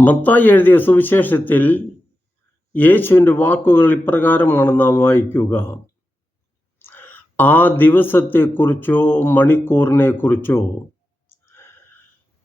മത്തായി എഴുതിയ സുവിശേഷത്തിൽ യേശുവിന്റെ വാക്കുകൾ ഇപ്രകാരമാണ് നാം വായിക്കുക. ആ ദിവസത്തെക്കുറിച്ചോ മണിക്കൂറിനെക്കുറിച്ചോ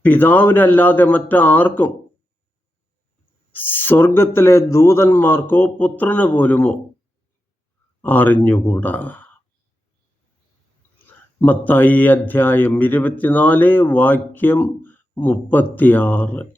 പിതാവിനല്ലാതെ മറ്റാർക്കും സ്വർഗത്തിലെ ദൂതന്മാർക്കോ പുത്രന് പോലുമോ അറിഞ്ഞുകൂടാ. മത്തായി അധ്യായം ഇരുപത്തിനാല് വാക്യം മുപ്പത്തിയാറ്.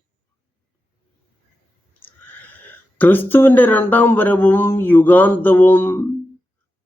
ക്രിസ്തുവിന്റെ രണ്ടാം വരവും യുഗാന്തവും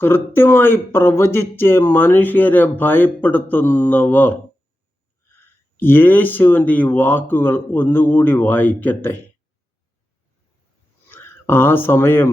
കൃത്യമായി പ്രവചിച്ച് മനുഷ്യരെ ഭയപ്പെടുത്തുന്നവർ. യേശുവിന്റെ ഈ വാക്കുകൾ ഒന്നുകൂടി വായിക്കട്ടെ. ആ സമയം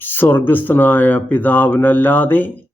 സ്വർഗസ്ഥനായ പിതാവിനല്ലാതെ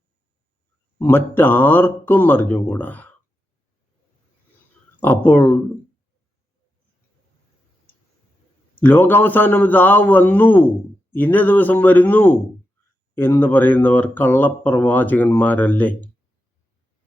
മറ്റാർക്കും അറിഞ്ഞുകൂടാ. അപ്പോൾ ലോകാവസാനം ഇതാ വന്നു. ഇന്ന ദിവസം വരുന്നു എന്ന് പറയുന്നവർ കള്ളപ്രവാചകന്മാരല്ലേ?